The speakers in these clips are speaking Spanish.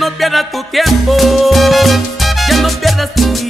no pierdas tu tiempo, ya no pierdas tu vida.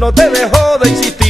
No te dejo de insistir,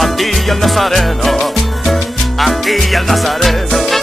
Aquí el Nazareno, aquí el Nazareno.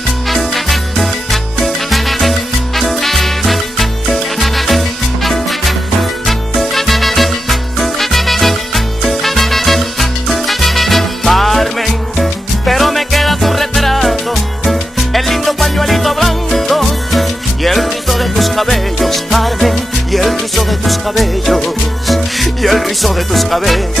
y el rizo de tus cabellos.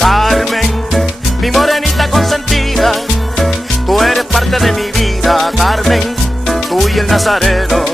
Carmen, mi morenita consentida, tú eres parte de mi vida, Carmen, tú y el nazareno,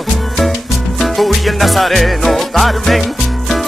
tú y el nazareno, Carmen,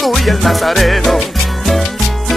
tú y el nazareno,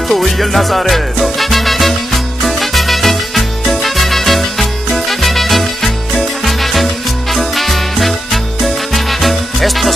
tú y el nazareno.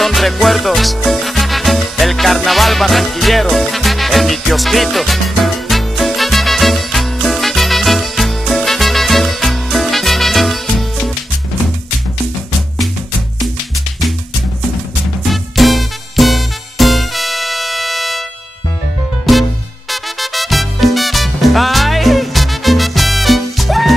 son recuerdos del carnaval barranquillero en mi kiosquito.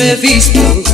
me he visto.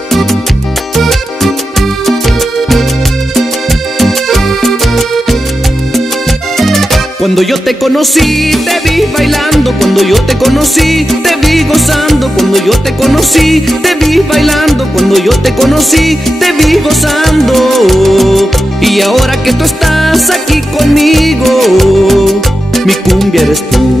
Cuando yo te conocí, te vi bailando. Cuando yo te conocí, te vi gozando. Cuando yo te conocí, te vi bailando. Cuando yo te conocí, te vi gozando. Y ahora que tú estás aquí conmigo, mi cumbia eres tú.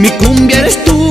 Mi cumbia eres tú.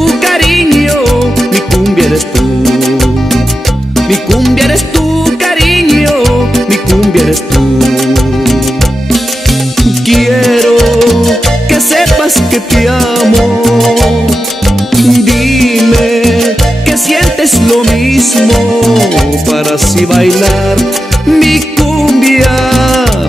para así bailar mi cumbia,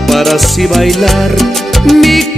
para así bailar mi cumbia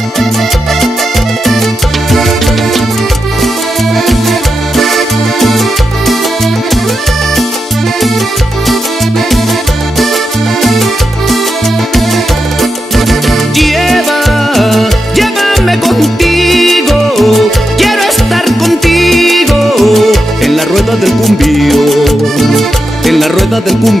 del cumbia.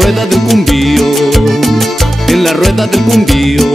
En la rueda del cumbío, en la rueda del cumbío.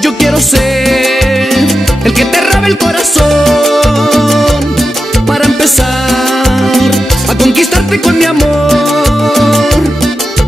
Yo quiero ser el que te robe el corazón para empezar a conquistarte con mi amor.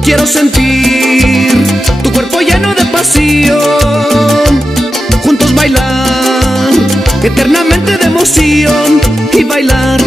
Quiero sentir tu cuerpo lleno de pasión, juntos bailar eternamente de emoción y bailar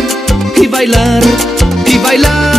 y bailar y bailar.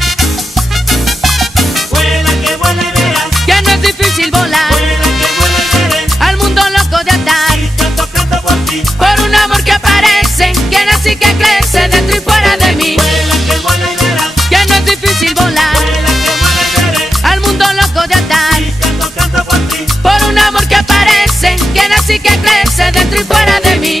así que crece dentro y fuera de mí.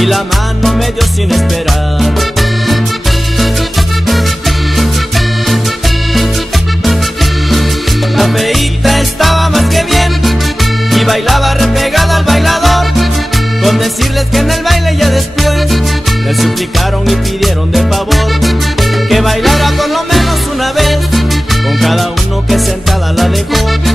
y la mano me dio sin esperar.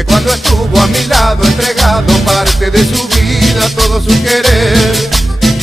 Que cuando estuvo a mi lado entregado parte de su vida, todo su querer,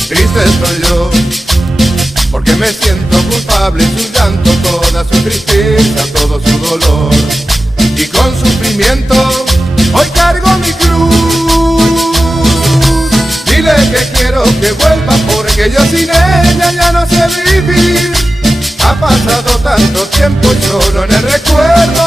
triste estoy yo, porque me siento culpable, su llanto, toda su tristeza, todo su dolor, y con sufrimiento hoy cargo mi cruz. Dile que quiero que vuelva porque yo sin ella ya no sé vivir. Ha pasado tanto tiempo y solo en el recuerdo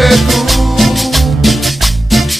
dile tú,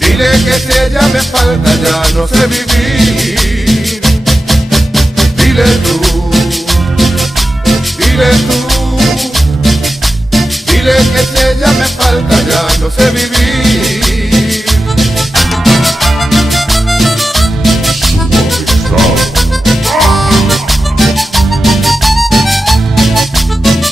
dile que si ella me falta ya no sé vivir. Dile tú, dile tú, dile que si ella me falta ya no sé vivir.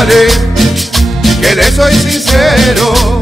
Que le soy sincero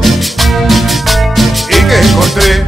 y que encontré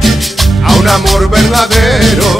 a un amor verdadero.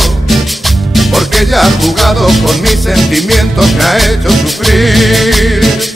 Porque ya ha jugado con mis sentimientos, me ha hecho sufrir.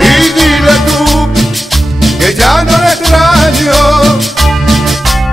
Y dile tú que ya no le extraño,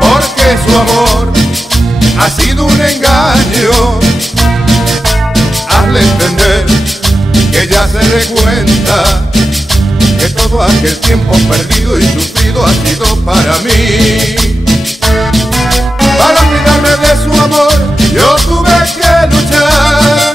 porque su amor ha sido un engaño. Hazle entender que ya se dé que todo aquel tiempo perdido y sufrido ha sido para mí. Para olvidarme de su amor, yo tuve que luchar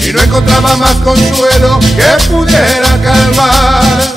y no encontraba más consuelo que pudiera calmar.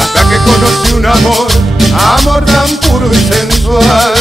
Hasta que conocí un amor, amor tan puro y sensual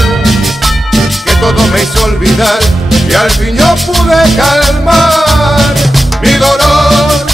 que todo me hizo olvidar y al fin yo pude calmar mi dolor,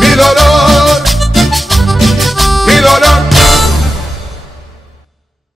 mi dolor, mi dolor.